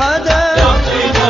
يعطينا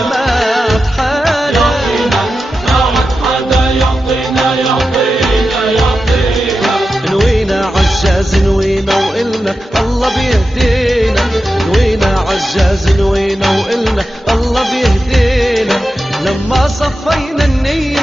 نوينا عجاز نوينا وقلنا الله بيهدينا. نوينا عجاز نوينا وقلنا الله بيهدينا. لما صفينا النية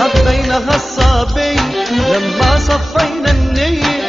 حبينا هالصبي لما صفينا النية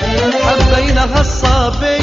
حبينا هالصبي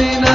حدا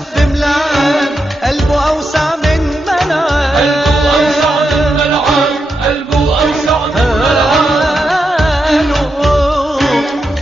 هالشاب ملعب قلبه أوسع من قلبه أوسع من ملعب قلبه أوسع من ملعب.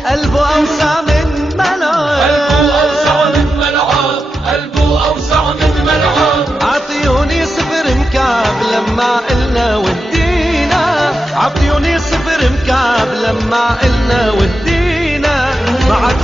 قلبه أوسع من قلبه أوسع من ملعب قلبه أوسع من ملعب. عطيوني صفر مكعب لما قلنا ودينا. عطيوني صفر مكعب لما قلنا ودينا.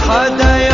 حدا يعطينا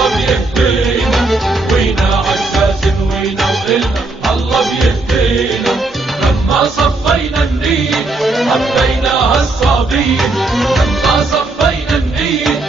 الله بيهدينا وينا الله بيهدينا لما صفينا النية لما صفينا النية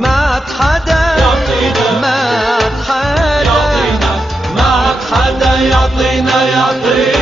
ما حدا يعطينا. ما حدا يعطينا ما حدا يعطينا يعطينا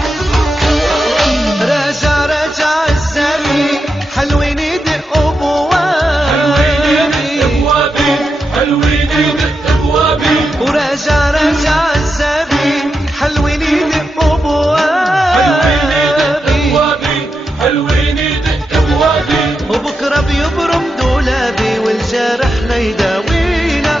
والجرحنا يداوينا.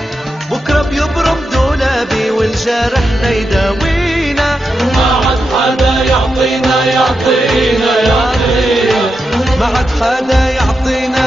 بكرة بيبرم دولابي والجرحنا يداوينا. ما عاد حدا يعطينا يعطينا يعطينا. ما عاد حدا يعطينا